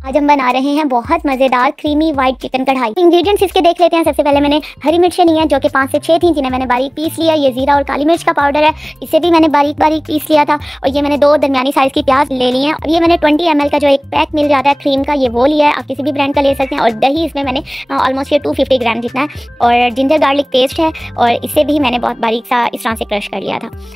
आज हम बना रहे हैं बहुत मज़ेदार creamy white chicken kadhai. Ingredients इसके देख लेते हैं। सबसे पहले मैंने हरी मिर्चें ली हैं, जो कि पाँच से छः थी, जिन्हें मैंने बारीक पीस लिया। ये जीरा और काली मिर्च का पाउडर है। इसे भी मैंने बारीक बारीक पीस लिया था। और ये मैंने दो दरमियानी साइज़ की प्याज ले ली है। और ये मैंने ट्वेंटी एम का जो एक पैक मिल जाता है क्रीम का, ये वो लिया है। आप किसी भी ब्रांड का ले सकते हैं। और दही इसमें मैंने ऑलमोस्ट ये टू ग्राम जितना है। और जिंजर गार्लिक पेस्ट है। और इसे भी मैंने बहुत बारीक सा इस तरह से क्रश कर लिया था।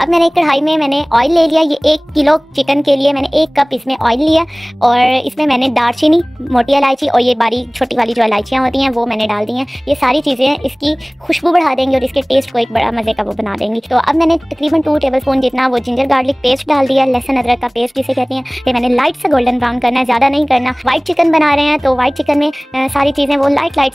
अब मैंने एक कढ़ाई में मैंने ऑयल ले लिया। ये एक किलो चिकन के लिए मैंने एक कप इसमें ऑयल लिया। और इसमें मैंने दारचीनी मोटी इलायची और ये बारीक छोटी वाली जो इलायचियाँ होती हैं, वो मैंने डाल दी हैं। ये सारी चीज़ें इसकी खुशबू बढ़ा देंगी और इसके टेस्ट को एक बड़ा मज़े का वो बना देंगी। तो अब मैंने तकरीबन टू टेबल स्पून जितना वो जिंजर गार्लिक पेस्ट डाल दिया लहसन अदरक का पेस्ट जिसे कहते हैं। ये मैंने लाइट सा गोल्डन ब्राउन करना है, ज़्यादा नहीं करना। व्हाइट चिकन बना रहे हैं तो व्हाइट चिकन में सारी चीज़ें वो लाइट लाइट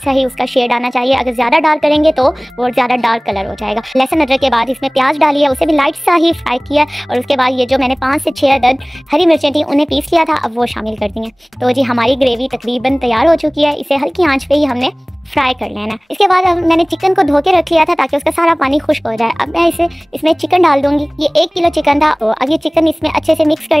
सा ही उसका शेड आना चाहिए। अगर ज़्यादा डार्क करेंगे तो वो ज़्यादा डार्क कलर हो जाएगा। लहसन अदरक के बाद इसमें प्याज डाली है उसे भी लाइट सा ही फ्राई किया और उसके बाद ये जो मैंने पाँच से छः अदद हरी मिर्चें थी, उन्हें पीस लिया था, अब वो शामिल कर दी हैं। तो जी हमारी ग्रेवी तकरीबन तैयार हो चुकी है। इसे हल्की आँच पे ही हमने फ्राई कर लेना। इसके बाद अब मैंने चिकन को धो के रख लिया था ताकि उसका सारा पानी खुश्क हो जाए। अब मैं इसे, इसमें चिकन डाल दूँगी। ये एक किलो चिकन था। तो अब ये चिकन इसमें अच्छे से मिक्स कर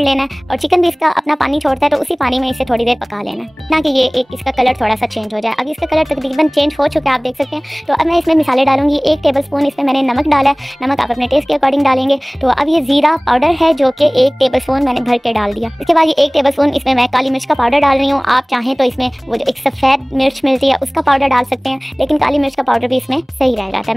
लेना। है और चिकन भी इसका अपना पानी छोड़ता है तो उसी पानी में इसे थोड़ी देर पका लेना। ना कि ये एक इसका कलर थोड़ा सा चेंज हो जाए। अब इसका कलर तकरीबन चेंज हो चुका है, आप देख सकते हैं। तो अब मैं इसमें मिसाले डालूँगी। एक टेबल स्पून इसमें मैंने नमक डाला है। नमक आप अपने टेस्ट के अकॉर्डिंग डालेंगे। तो अब ये ज़ीरा पाउडर है, जो कि एक टेबल स्पून मैंने भर के डाल दिया। इसके बाद ये एक टेबल स्पून इसमें मैं काली मिर्च का पाउडर डाल रही हूँ। आप चाहें तो इसमें वो जो एक सफ़ेद मिर्च मिलती है, उसका पाउडर डाल सकते हैं, लेकिन काली मिर्च का पाउडर भी इसमें सही रह जाता है,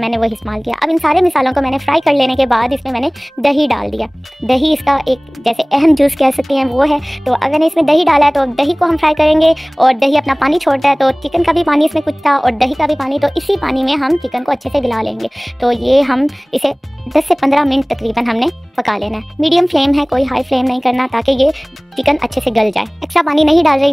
मैंने वही इस्तेमाल किया। अब इन सारे मिसालों को मैंने फ्राई कर लेने के बाद इसमें मैंने दही डाल दिया। दही इसका एक जैसे अहम जूस कह सकते हैं, वो है। तो अगर ने इसमें दही डाला है तो दही को हम फ्राई करेंगे, और दही अपना पानी छोड़ता है तो चिकन का भी पानी इसमें कुछ था और दही का भी पानी तो इसी पानी में हम चिकन को अच्छे से गिला लेंगे। तो ये हम इसे 10 से 15 मिनट तकरीबन हमने पका लेना है। मीडियम फ्लेम है, कोई हाई फ्लेम नहीं करना ताकि ये चिकन अच्छे से गल जाए। एक्स्ट्रा पानी नहीं डाल रही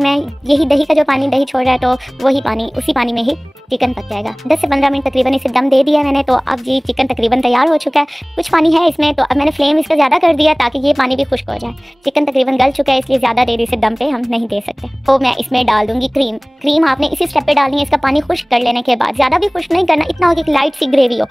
मैं, यही दही का जो पानी, दही छोड़ रहा है तो वही पानी, उसी पानी में ही चिकन पक जाएगा। 10 से 15 मिनट तकरीबन इसे दम दे दिया मैंने तो अब जी चिकन तकरीबन तैयार हो चुका है। कुछ पानी है इसमें तो अब मैंने फ्लेम इसका ज़्यादा कर दिया ताकि ये पानी भी खुश्क हो जाए। चिकन तकरीबन गल चुका है, इसलिए ज़्यादा देर इसे दम पे हम नहीं दे सकते। तो मैं इसमें डाल दूँगी क्रीम क्रीम आपने इसी स्टेप पे डालनी है, इसका पानी खुश्क कर लेने के बाद। ज़्यादा भी खुश्क नहीं करना, इतना हो कि लाइट सी ग्रेवी हो।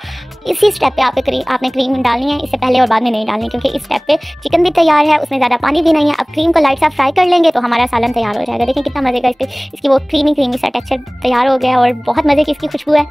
इसी स्टेप पे आप आपने क्रीम डालनी है इससे पहले और बाद में नहीं डालनी। क्योंकि इस स्टेप पे चिकन भी तैयार है, उसमें ज़्यादा पानी भी नहीं है। अब क्रीम को लाइट सा फ्राई कर लेंगे तो हमारा सालन तैयार हो जाएगा। देखिए कितना मज़े का इसकी इसकी वो क्रीमी क्रीमी सा टेक्सचर तैयार हो गया और बहुत मज़े की इसकी खुशबू है।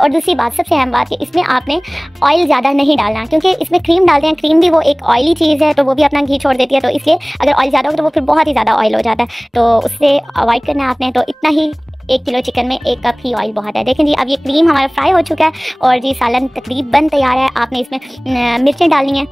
और दूसरी बात, सबसे अहम बात कि इसमें आपने ऑयल ज़्यादा नहीं डालना, क्योंकि इसमें क्रीम डालते हैं क्रीम भी वो एक ऑयली चीज़ है तो वो भी अपना घी छोड़ देती है तो इसलिए अगर ऑयल ज़्यादा हो तो वो फिर बहुत ही ज़्यादा ऑयल हो जाता है। तो उससे अवॉइड करना है आपने तो इतना ही एक किलो चिकन में एक कप ही ऑयल बहुत है। देखें जी, अब ये क्रीम हमारा फ्राई हो चुका है और जी सालन तकरीबन तैयार है। आपने इसमें मिर्चें डालनी है।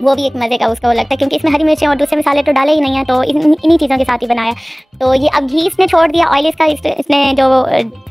वो भी एक मज़े का, उसका वो लगता है, क्योंकि इसमें हरी मिर्चें और दूसरे मसाले तो डाले ही नहीं है तो इन्हीं चीज़ों के साथ ही बनाया। तो ये अब घी इसने छोड़ दिया ऑयल इसका इसने जो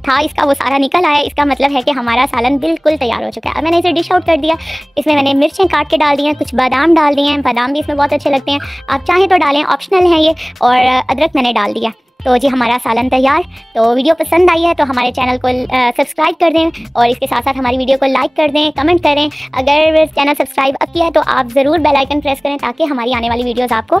था इसका, वो सारा निकल आया। इसका मतलब है कि हमारा सालन बिल्कुल तैयार हो चुका है। अब मैंने इसे डिश आउट कर दिया। इसमें मैंने मिर्चें काट के डाल दी हैं, कुछ बादाम डाल दिए हैं। बादाम भी इसमें बहुत अच्छे लगते हैं। आप चाहें तो डालें ऑप्शनल हैं ये, और अदरक मैंने डाल दिया। तो जी हमारा सालन तैयार। तो वीडियो पसंद आई है तो हमारे चैनल को सब्सक्राइब कर दें और इसके साथ साथ हमारी वीडियो को लाइक कर दें, कमेंट करें। अगर चैनल सब्सक्राइब अब किया है तो आप ज़रूर बेलाइकन प्रेस करें ताकि हमारी आने वाली वीडियोज़ आपको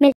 मिल